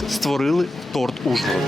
тут створили торт Ужгород.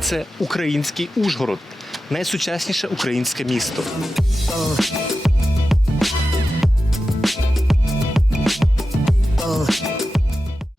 Це український Ужгород, найсучасніше українське місто.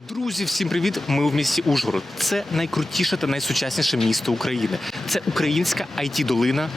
Друзі, всім привіт! Ми в місті Ужгород. Це найкрутіше та найсучасніше місто України. Це українська it долина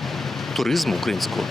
туризму українського.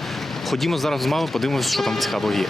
Ходімо зараз з мамою, подивимося, що там цікавого є.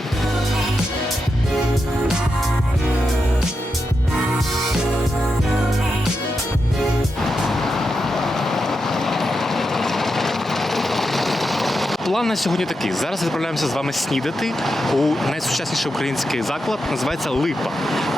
План на сьогодні такий. Зараз відправляємося з вами снідати у найсучасніший український заклад, називається Липа.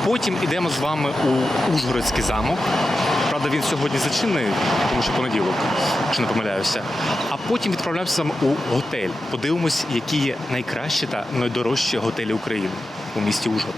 Потім йдемо з вами у Ужгородський замок. Правда, він сьогодні зачинений, тому що понеділок, якщо не помиляюся. А потім відправляємося у готель. Подивимось, які є найкращі та найдорожчі готелі України у місті Ужгород.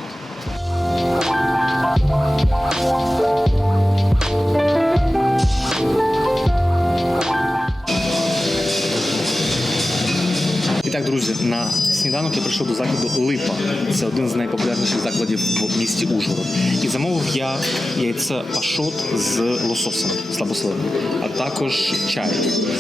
Так, друзі, на сніданок я прийшов до закладу Липа. Це один з найпопулярніших закладів в місті Ужгород. І замовив я яйце пашот з лососем слабосливим, а також чай.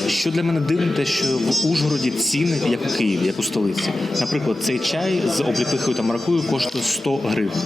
Що для мене дивно, те, що в Ужгороді ціни як у Києві, як у столиці. Наприклад, цей чай з обліпихою та маракую коштує 100 гривень.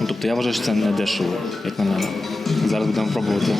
Ну, тобто я вважаю, що це не дешево, як на мене. Зараз будемо пробувати.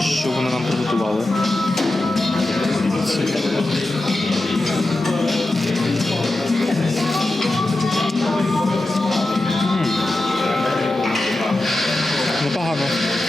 Що вони нам приготували? Непогано.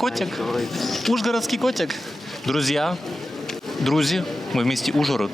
Котик? Ужгородский котик. Друзья, друзі, ми в місті Ужгород.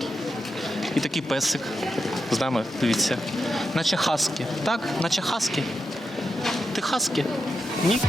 І такий песик з нами, дивіться. Наче хаски. Так? Наче хаски. Ти хаски? Ні?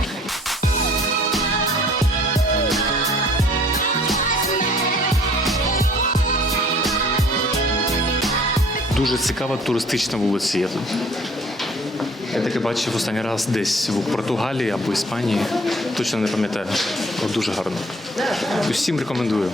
Дуже цікава туристична вулиця є тут. Я таке бачив останній раз десь в Португалії або Іспанії. Точно не пам'ятаю. Дуже гарно. Усім рекомендую.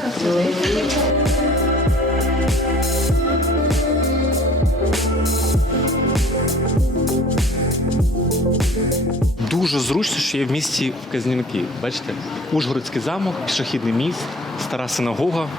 Дуже зручно, що є в місті Казнянки. Бачите? Ужгородський замок, пішохідний міст, стара синагога.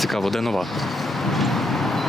Цікаво, де нова.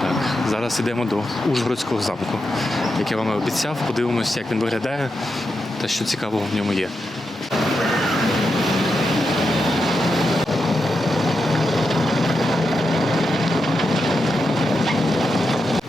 Так, зараз йдемо до Ужгородського замку. Як я вам обіцяв, подивимося, як він виглядає та що цікавого в ньому є.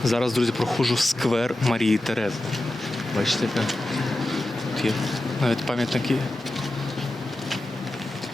Зараз, друзі, проходжу сквер Марії Терези. Бачите, яка тут є навіть пам'ятники.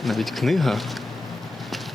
Навіть книга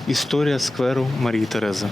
Історія скверу Марії Терези.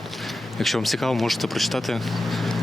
Якщо вам цікаво, можете прочитати.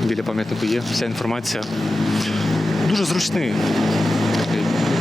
Біля пам'ятнику є вся інформація. Дуже зручний.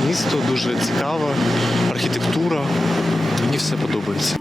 Місто дуже цікаве, архітектура. Мені все подобається.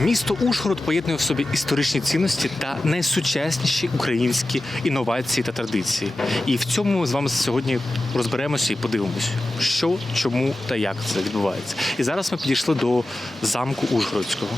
Місто Ужгород поєднує в собі історичні цінності та найсучасніші українські інновації та традиції. І в цьому ми з вами сьогодні розберемося і подивимося, що, чому та як це відбувається. І зараз ми підійшли до замку Ужгородського.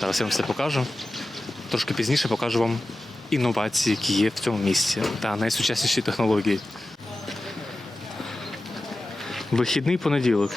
Зараз я вам все покажу. Трошки пізніше покажу вам інновації, які є в цьому місці, та найсучасніші технології. Вихідний понеділок.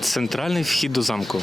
Центральний вхід до замку.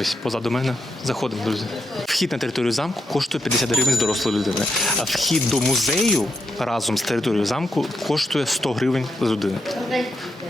Ось позаду мене. Заходимо, друзі. Вхід на територію замку коштує 50 гривень з дорослої людини. А вхід до музею разом з територією замку коштує 100 гривень з людини.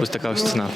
Ось така ось ціна.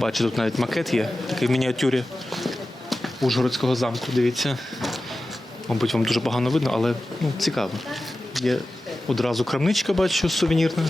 Бачу, тут навіть макет є, такий в мініатюрі Ужгородського замку. Дивіться. Мабуть, вам дуже погано видно, але ну, цікаво. Є одразу крамничка, бачу, сувенірна.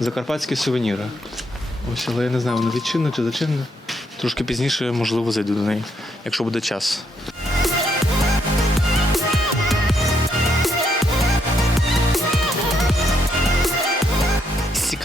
Закарпатські сувеніри. Ось, але я не знаю, вона відчинена чи зачинена. Трошки пізніше, можливо, зайду до неї, якщо буде час.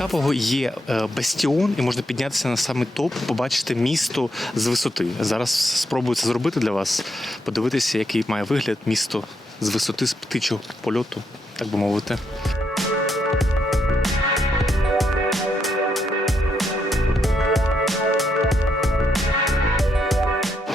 Цікавого є е, бастіон, і можна піднятися на самий топ, побачити місто з висоти. Зараз спробую це зробити для вас, подивитися, який має вигляд місто з висоти з птичого польоту, так би мовити.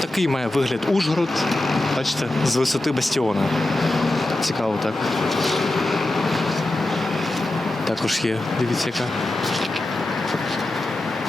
Такий має вигляд Ужгород. Бачите, з висоти бастіона. Цікаво так. Також є, дивіться, яка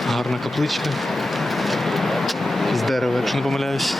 гарна капличка. З дерева, якщо не помиляюсь.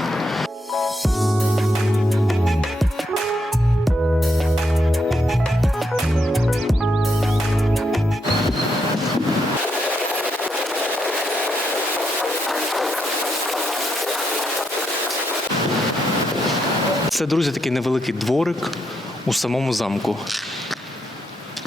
Це, друзі, такий невеликий дворик у самому замку.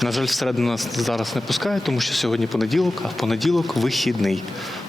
На жаль, всередину нас зараз не пускають, тому що сьогодні понеділок, а в понеділок вихідний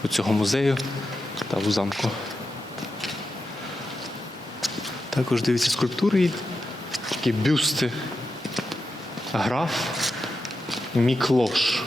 у цього музею та у замку. Також дивіться скульптури. Такі бюсти. Граф Міклош.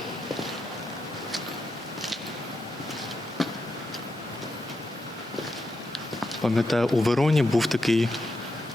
Пам'ятаю, у Вероні був такий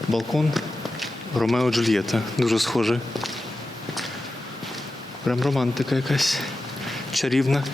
балкон Ромео Джульєта. Дуже схожий. Прям романтика якась чарівна.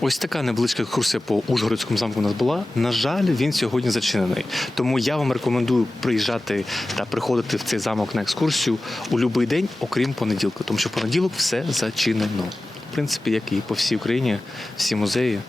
Ось така невеличка екскурсія по Ужгородському замку у нас була. На жаль, він сьогодні зачинений. Тому я вам рекомендую приїжджати та приходити в цей замок на екскурсію у будь-який день, окрім понеділка, тому що в понеділок все зачинено. В принципі, як і по всій Україні, всі музеї.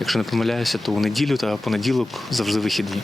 Якщо не помиляюся, то у неділю та понеділок завжди вихідні.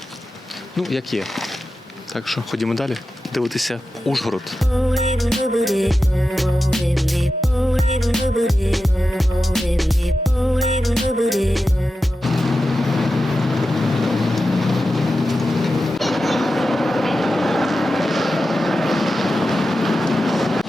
Ну, як є. Так що ходімо далі. Дивитися Ужгород.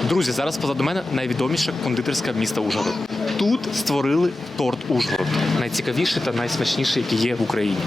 Друзі, зараз позаду мене найвідоміша кондитерська міста Ужгород. Тут створили торт Ужгород. Найцікавіший та найсмачніший, який є в Україні.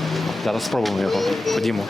Зараз спробуємо його. Ходімо.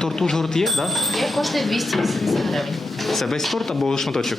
Торт Ужгород є, так? Як коштує 280 гривень. Це весь торт або шматочок?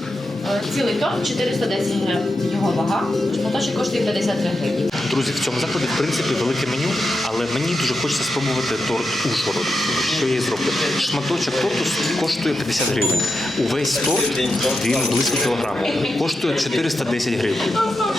Е, Цілий торт 410 гривень. Його вага. Шматочок коштує 53 гривні. Друзі, в цьому закладі в принципі велике меню, але мені дуже хочеться спробувати торт Ужгород. Що я зроблю? Шматочок торту коштує 50 гривень. Увесь торт він близько кілограму. Коштує 410 гривень.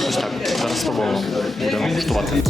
Ось так. Зараз спробуємо. Будемо куштувати.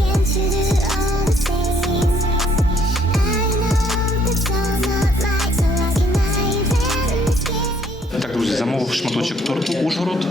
Замовив шматочок торту Ужгород.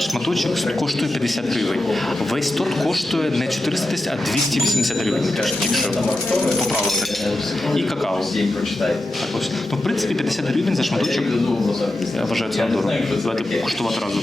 Шматочок коштує 50 гривень. Весь торт коштує не 410, а 280 гривень. Теж тільки що поправився. І какао. Так ось. Ну, в принципі, 50 гривень за шматочок. Я вважаю це дорого. Давайте куштувати разом.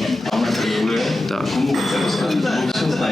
Так.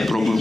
Пробую.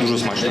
Дуже смачно.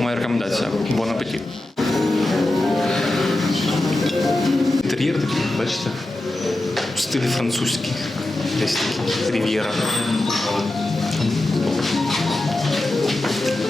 Моя рекомендація. Бон апетит. Інтер'єр такий, бачите? в стилі французький. Десь такий рів'єра.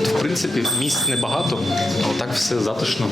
В принципі, місць небагато, але так все затишно.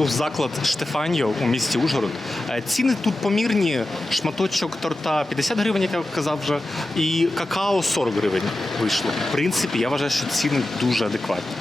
Був заклад Штефаньо у місті Ужгород. Е, Ціни тут помірні. Шматочок торта 50 гривень, як я казав вже, і какао 40 гривень вийшло. В принципі, я вважаю, що ціни дуже адекватні,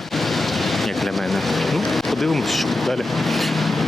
як для мене. Ну, подивимося, що далі.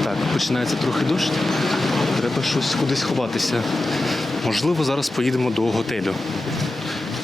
Так, починається трохи дощ. Треба щось кудись ховатися. Можливо, зараз поїдемо до готелю,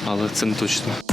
але це не точно.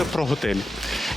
А про готель.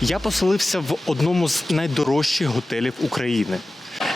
Я поселився в одному з найдорожчих готелів України.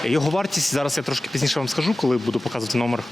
Його вартість зараз я трошки пізніше вам скажу, коли буду показувати номер.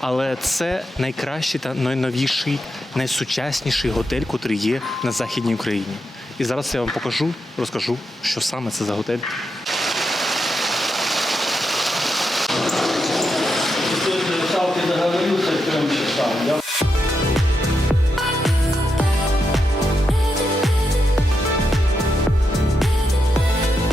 Але це найкращий та найновіший, найсучасніший готель, котрий є на Західній Україні. І зараз я вам покажу, розкажу, що саме це за готель.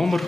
Номер.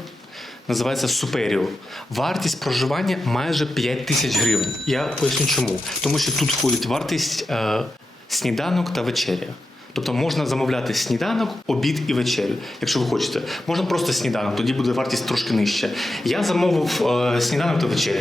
Називається Суперіо. Вартість проживання майже 5 тисяч гривень. Я поясню чому. Тому що тут входить вартість е, сніданок та вечеря. Тобто можна замовляти сніданок, обід і вечерю, якщо ви хочете. Можна просто сніданок, тоді буде вартість трошки нижча. Я замовив е, сніданок та вечеря,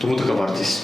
тому така вартість.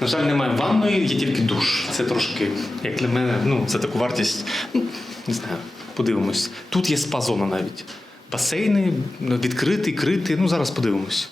На жаль, немає ванної, є тільки душ. Це трошки, як для мене, ну, це таку вартість. Ну, не знаю, подивимось. Тут є спа-зона навіть. Басейни ну, відкритий, критий. Ну, зараз подивимось,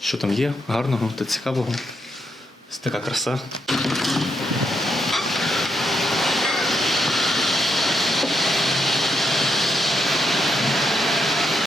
що там є гарного та цікавого. Ось така краса.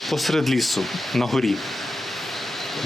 Посеред лісу, на горі.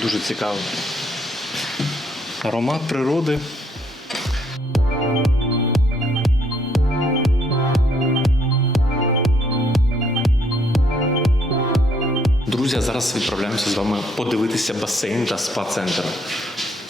Дуже цікаво. Аромат природи. Зараз відправляємося з вами подивитися басейн та спа-центр.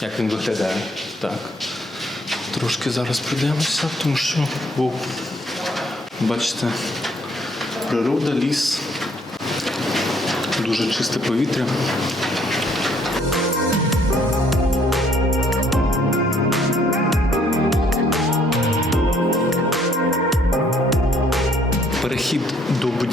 Як він виглядає. Так. Трошки зараз пройдемося, тому що о, бачите, природа, ліс, дуже чисте повітря.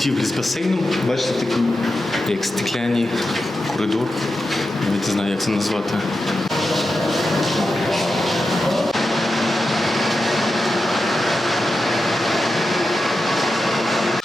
Будівлі з басейном. Бачите, такий як стекляний коридор. Навіть не знаю, як це назвати.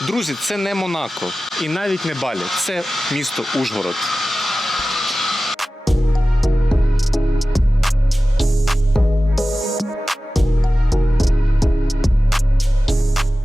Друзі, це не Монако і навіть не Балі. Це місто Ужгород.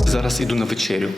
Зараз іду на вечерю.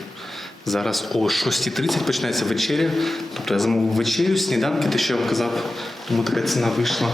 Зараз о 6.30 починається вечеря. Тобто я замовив вечерю, сніданки, те, що я вам казав. Тому така ціна вийшла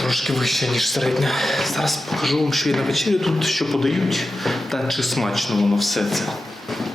трошки вища, ніж середня. Зараз покажу вам, що є на вечерю тут, що подають, та чи смачно воно все це.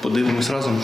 Подивимось разом.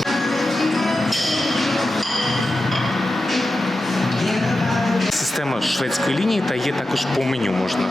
Система шведської лінії та є також по меню можна.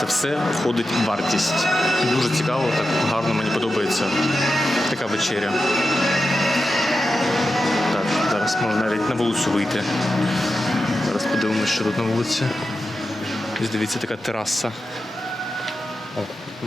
Це все входить в вартість. Дуже цікаво, так гарно мені подобається така вечеря. Так, зараз можна навіть на вулицю вийти. Зараз подивимося, що тут на вулиці. Ось дивіться, така тераса.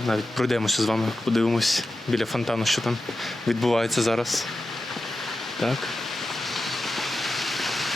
Навіть пройдемося з вами, подивимось біля фонтану, що там відбувається зараз. Так.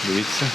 Дивіться.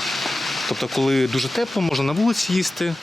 Тобто, коли дуже тепло, можна на вулиці їсти,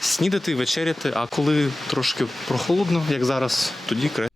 снідати, вечеряти, а коли трошки прохолодно, як зараз, тоді краще.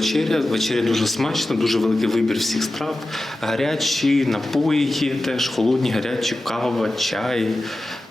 Вечеря, вечеря дуже смачна, дуже великий вибір всіх страв. Гарячі напої є теж, холодні, гарячі, кава, чай,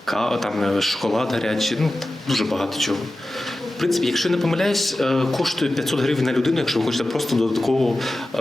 кава, там е, шоколад гарячий. Ну дуже багато чого. В принципі, якщо я не помиляюсь, е, коштує 500 гривень на людину, якщо ви хочете просто додатково е,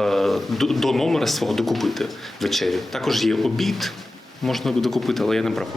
до, номера свого докупити вечерю. Також є обід, можна докупити, але я не брав.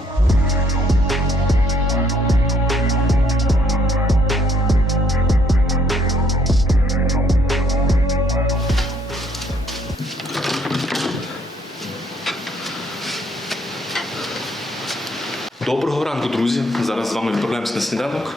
Ранку, друзі. Зараз з вами відправляємося на сніданок.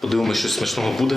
Подивимося, що смачного буде.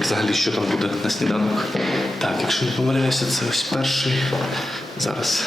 Взагалі, що там буде на сніданок. Так, якщо не помиляюся, це ось перший. Зараз.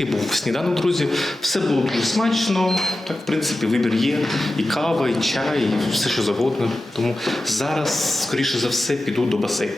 Такий був сніданок, друзі. Все було дуже смачно. Так, в принципі, вибір є. І кава, і чай, і все, що завгодно. Тому зараз, скоріше за все, піду до басейну.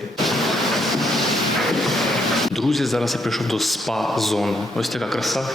Друзі, зараз я прийшов до спа-зони. Ось така краса.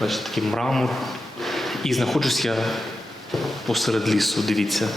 Бачите, такий мрамор. І знаходжусь я посеред лісу. Дивіться.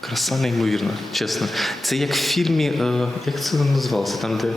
Краса неймовірна, чесно. Це як в фільмі, е, як це воно називалося, там, де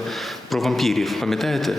про вампірів, пам'ятаєте?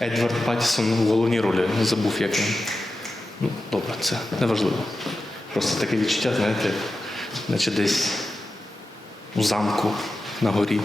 Едвард Паттісон в головній ролі. Забув, як він. Ну, добре, це неважливо. Просто таке відчуття, знаєте, наче десь у замку на горі.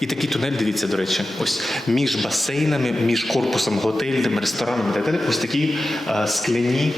І такий тунель, дивіться, до речі, ось між басейнами, між корпусом готельним, ресторанами і так далі, ось такі е, скляні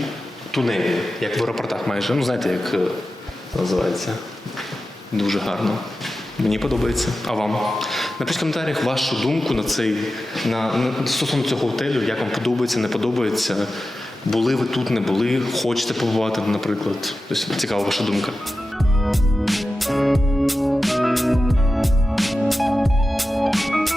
тунелі, як в аеропортах майже. Ну, знаєте, як е, називається. Дуже гарно. Мені подобається. А вам? Напишіть в коментарях вашу думку на цей на, на стосовно цього готелю, як вам подобається, не подобається. Були ви тут, не були, хочете побувати, наприклад. Тобто цікава ваша думка.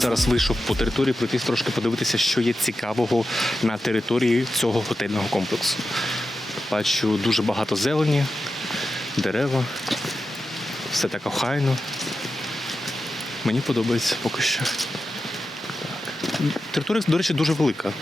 Зараз вийшов по території, пройтись трошки подивитися, що є цікавого на території цього готельного комплексу. Бачу дуже багато зелені, дерева, все так охайно. Мені подобається поки що. Так. Територія, до речі, дуже велика.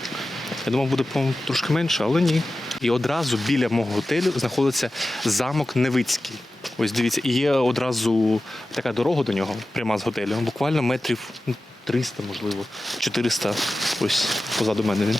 Я думав, буде трошки менше, але ні. І одразу біля мого готелю знаходиться замок Невицький. Ось дивіться, і є одразу така дорога до нього, пряма з готелю. Буквально метрів ну, 300, можливо, 400. Ось позаду мене він.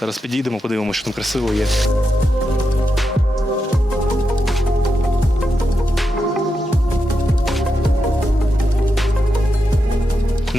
Зараз підійдемо, подивимося, що там красиво є.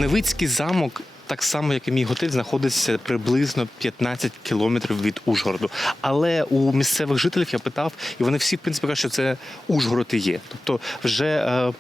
Невицький замок, так само як і мій готель, знаходиться приблизно 15 кілометрів від Ужгороду. Але у місцевих жителів я питав, і вони всі в принципі кажуть, що це Ужгород і є. Тобто, вже е,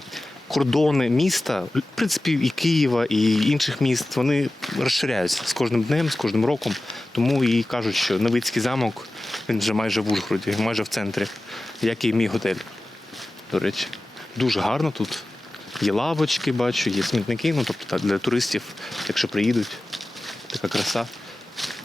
кордони міста, в принципі, і Києва, і інших міст, вони розширяються з кожним днем, з кожним роком. Тому і кажуть, що Невицький замок він вже майже в Ужгороді, майже в центрі, як і мій готель. До речі, дуже гарно тут. Є лавочки, бачу, є смітники, ну тобто для туристів, якщо приїдуть, така краса.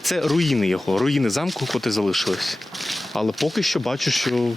Це руїни його, руїни замку, котрі залишились. Але поки що бачу, що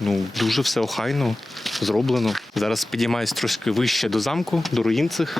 ну, дуже все охайно зроблено. Зараз підіймаюсь трошки вище до замку, до руїн цих,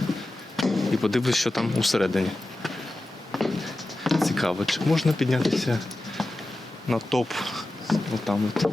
і подивлюсь, що там усередині. Цікаво, чи можна піднятися на топ? Ну, там от.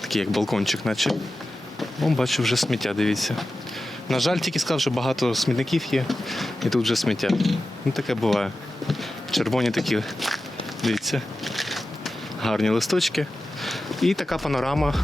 Такий як балкончик, наче. О, бачу, вже сміття, дивіться. На жаль, тільки сказав, що багато смітників є, і тут вже сміття. Ну, таке буває. Червоні такі, дивіться, гарні листочки. І така панорама.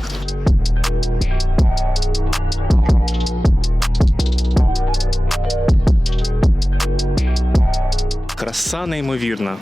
Краса неймовірна.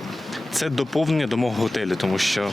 Це доповнення до мого готелю, тому що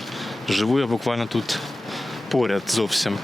живу я буквально тут поряд зовсім.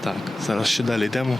Так, зараз ще далі йдемо.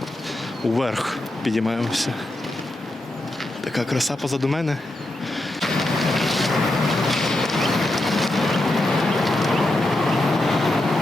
Уверх підіймаємося. Така краса позаду мене.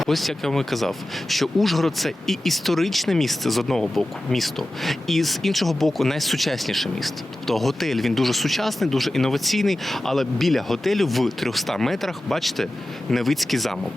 Ось як я вам і казав, що Ужгород це і історичне місце з одного боку, місто, і з іншого боку, найсучасніше місто. Тобто готель він дуже сучасний, дуже інноваційний, але біля готелю в 300 метрах, бачите, Невицький замок.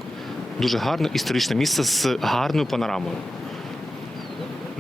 Дуже гарне історичне місце з гарною панорамою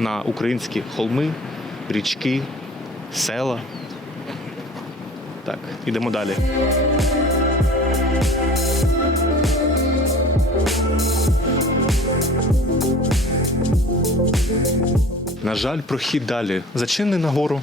на українські холми, річки, села. Так, ідемо далі. На жаль, прохід далі зачинений нагору,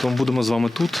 тому будемо з вами тут.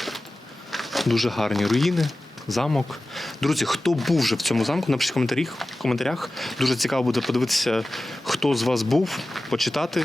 Дуже гарні руїни, замок. Друзі, хто був вже в цьому замку, напишіть в коментарях. В коментарях. Дуже цікаво буде подивитися, хто з вас був, почитати.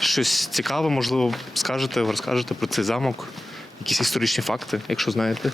Щось цікаве, можливо, скажете, розкажете про цей замок, якісь історичні факти, якщо знаєте.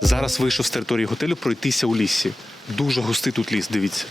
Зараз вийшов з території готелю пройтися у лісі. Дуже густий тут ліс, дивіться.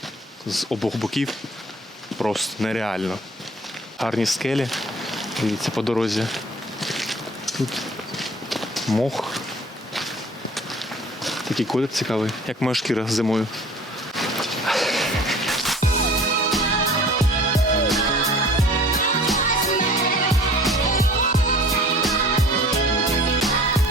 З обох боків. Просто нереально. Гарні скелі. Дивіться по дорозі. Тут мох. Такий колір цікавий, як моя шкіра зимою.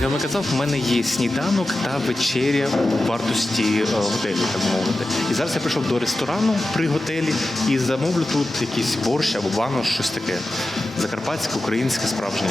Як я вам казав, в мене є сніданок та вечеря у вартості е, готелю, так мовити. І зараз я прийшов до ресторану при готелі і замовлю тут якийсь борщ або банош, щось таке. Закарпатське, українське, справжнє.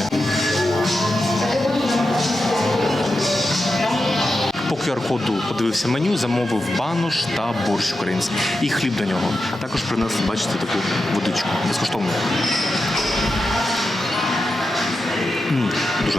Поки QR-коду подивився меню, замовив банош та борщ український. І хліб до нього. Також принес, бачите, таку водичку безкоштовну.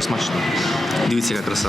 Дуже смачно. Дивіться, яка краса.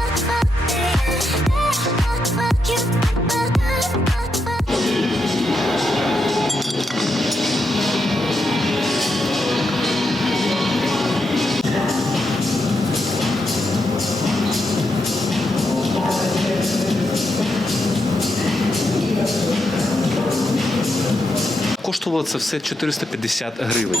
Коштувало це все 450 гривень.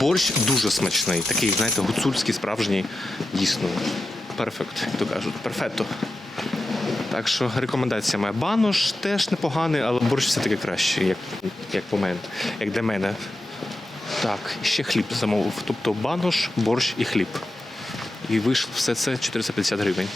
Борщ дуже смачний, такий, знаєте, гуцульський, справжній, дійсно. Перфект, як то кажуть, перфетто. Так що рекомендація моя. Банош теж непоганий, але борщ все-таки кращий, як, як по мене, як для мене. Так, ще хліб замовив. Тобто банош, борщ і хліб. І вийшло все це 450 гривень.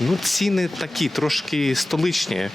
Ну, ціни такі, трошки столичні,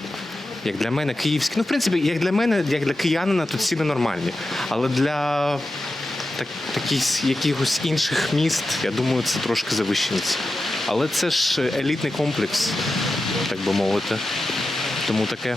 як для мене, київські. Ну, в принципі, як для мене, як для киянина, то ціни нормальні. Але для так, таких, якихось інших міст, я думаю, це трошки завищені. ціни. Але це ж елітний комплекс, так би мовити. Тому таке.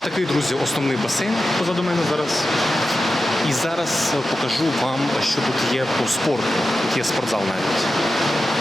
Такий, друзі, основний басейн позаду мене зараз. І зараз е, покажу вам, що тут є по спорту. Тут є спортзал навіть.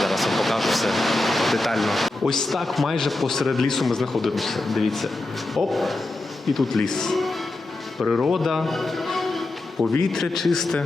Зараз вам покажу все детально. Ось так майже посеред лісу ми знаходимося. Дивіться. Оп, і тут ліс. Природа, повітря чисте.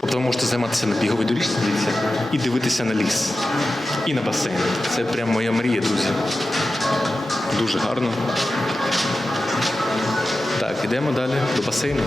Тобто ви можете займатися на біговій доріжці, дивіться, і дивитися на ліс. І на басейн. Це прям моя мрія, друзі. Дуже гарно. Так, ідемо далі до басейну.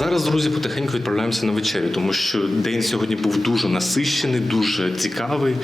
Зараз, друзі, потихеньку відправляємося на вечерю, тому що день сьогодні був дуже насищений, дуже цікавий,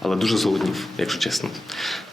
але дуже зголоднів, якщо чесно.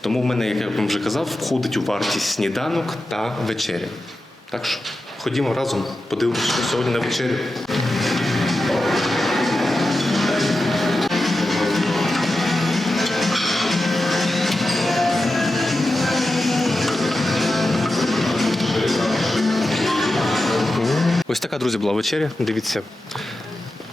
Тому в мене, як я вам вже казав, входить у вартість сніданок та вечеря. Так що ходімо разом, подивимося, що сьогодні на вечерю. Ось така, друзі, була вечеря. Дивіться.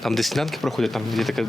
Там, де сніданки проходять, там є така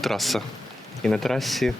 траса. І на трасі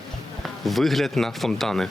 вигляд на фонтани.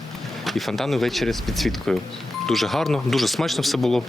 І фонтани ввечері з підсвіткою. Дуже гарно, дуже смачно все було.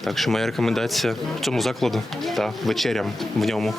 Так що моя рекомендація цьому закладу та вечерям в ньому.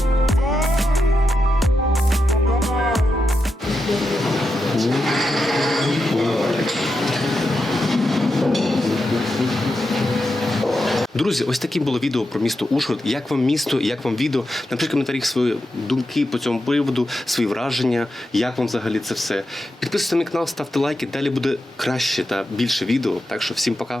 Друзі, ось таким було відео про місто Ужгород. Як вам місто, як вам відео? Напишіть в коментарях свої думки по цьому приводу, свої враження, як вам взагалі це все. Підписуйтесь на канал, ставте лайки. Далі буде краще та більше відео. Так що всім пока.